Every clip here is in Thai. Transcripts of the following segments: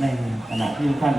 ในขณะที่ท่าน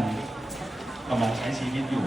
กำลังใช้ชีวิตอยู่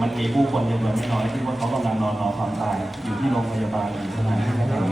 มันมีผู้คนจำนวนไม่น้อยที่ว่าเขากำลังนอนรอความตายอยู่ที่โรงพยาบาลหรือสถานที่ต่าง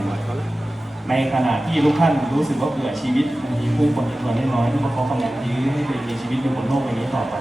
ๆในขณะที่ทุกท่านรู้สึกว่าเบื่อชีวิตมันมีผู้คนจำนวนไม่น้อยที่ว่าเขากำลังยื้อให้เองมีชีวิตอยู่บนโลกใบนี้ต่อไป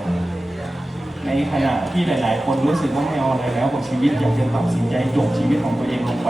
ในขณะที่หลาย ๆ คนรู้สึกว่าไม่เอาอะไรแล้วกับชีวิตอยากจะตัดสินใจจบชีวิตของตัวเองลงไป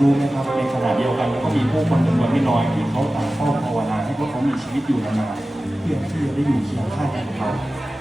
รู้ไหมครับในขณะเดียวกันก็มีผู้คนจำนวนไม่น้อยที่เขาต่างเฝ้าภาวนาให้พวกเขามีชีวิตอยู่นานๆเพื่อที่จะได้อยู่เคียงข้างกับเขา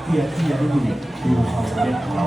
เพื่อที่จะได้อยู่ดูความสำเร็จของเรา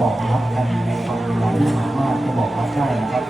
บอกรักกันในวันเวลาที่สามารถจะบอกรักได้นะครับ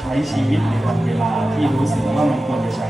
ใช้ชีวิตในวันเวลาที่รู้สึกว่ามันควรจะใช้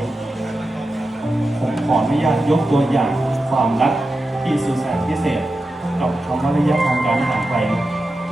ผมขออนุญาตยกตัวอย่างความรักที่สุดแสนพิเศษ กับคำว่าระยะทางการห่างไกล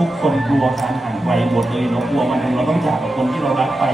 ทุกคนกลัวการห่างไกลหมดเลยเรากลัววันหนึ่งเราต้องจากกับคนที่เรารักไป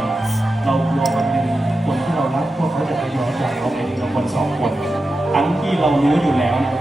เรากลัววันหนึ่งคนที่เรารักพวกเขาจะทยอยจากเราไปทีละคนสองคนทั้งที่เรารู้อยู่แล้วนะ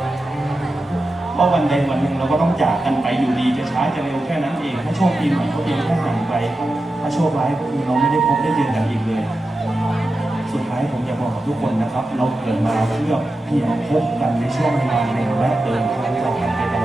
ว่าวันใดวันหนึ่งเราก็ต้องจากกันไปอยู่ดีจะช้าจะเร็วแค่นั้นเองถ้าโชคดีหน่อยก็เองแค่ห่างไปถ้าโชคร้ายก็คือเราไม่ได้พบได้เจอกันอีกเลย สุดท้ายผมอยากบอกกับทุกคนนะครับ เราเกิดมาเพื่อที่จะพบกันในช่วงเวลาหนึ่งและเดินทางต่อกันไปตลอด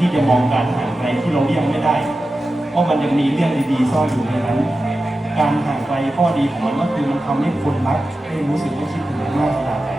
ที่จะมองการห่างไกลที่เราเลี่ยงไม่ได้ว่ามันยังมีเรื่องดีๆซ่อนอยู่ในนั้น การห่างไกลข้อดีของมันก็คือมันทำให้คนรักได้รู้สึกว่าคิดถึงกันมากขนาดไหน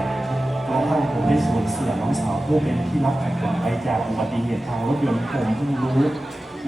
กระทั่งผมได้สูญเสียน้องสาวผู้เป็นที่รักของผมไปจากอุบัติเหตุทางรถยนต์ผมเพิ่งรู้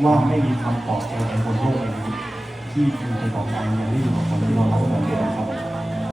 ว่าไม่มีคำปลอบใจในบนโลกใบนี้ที่คุณไปบอกกันยังได้อยู่กับคนที่เรารักเหมือนเดิมครับ